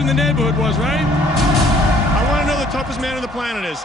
the neighborhood was, right? I want to know the toughest man on the planet is.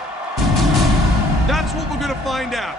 That's what we're gonna find out.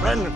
Brendan,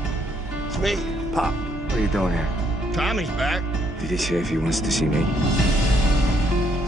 it's me, Pop. What are you doing here? Tommy's back. Did he say if he wants to see me?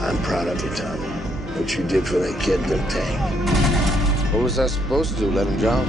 I'm proud of you, Tommy. What you did for that kid in the tank. What was I supposed to do? Let him drown?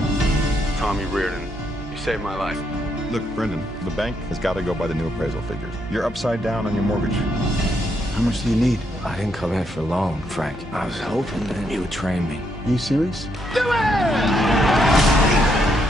Tommy Riordan, you saved my life. Look, Brendan, the bank has got to go by the new appraisal figures. You're upside down on your mortgage. How much do you need? I didn't come in for long, Frank. I was hoping that you would train me. Are you serious? Do it!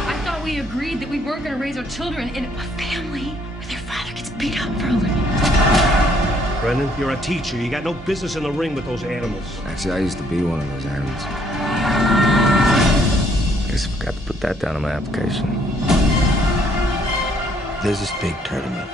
I thought we agreed that we weren't going to raise our children in a family where their father gets beat up for a living. Brendan, you're a teacher. You got no business in the ring with those animals. Actually, I used to be one of those animals. I guess I forgot to put that down on my application. There's this big tournament.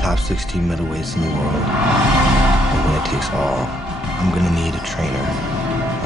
Top 16 middleweights in the world. And when it takes all, I'm gonna need a trainer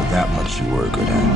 of that much you were good at.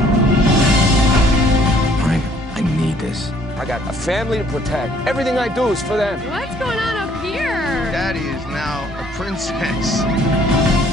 Frank, I need this. I got a family to protect. Everything I do is for them. What's going on up here? Daddy is now a princess.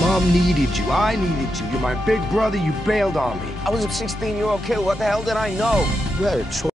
Mom needed you. I needed you. You're my big brother. You bailed on me. I was a 16-year-old kid. What the hell did I know? You had a choice.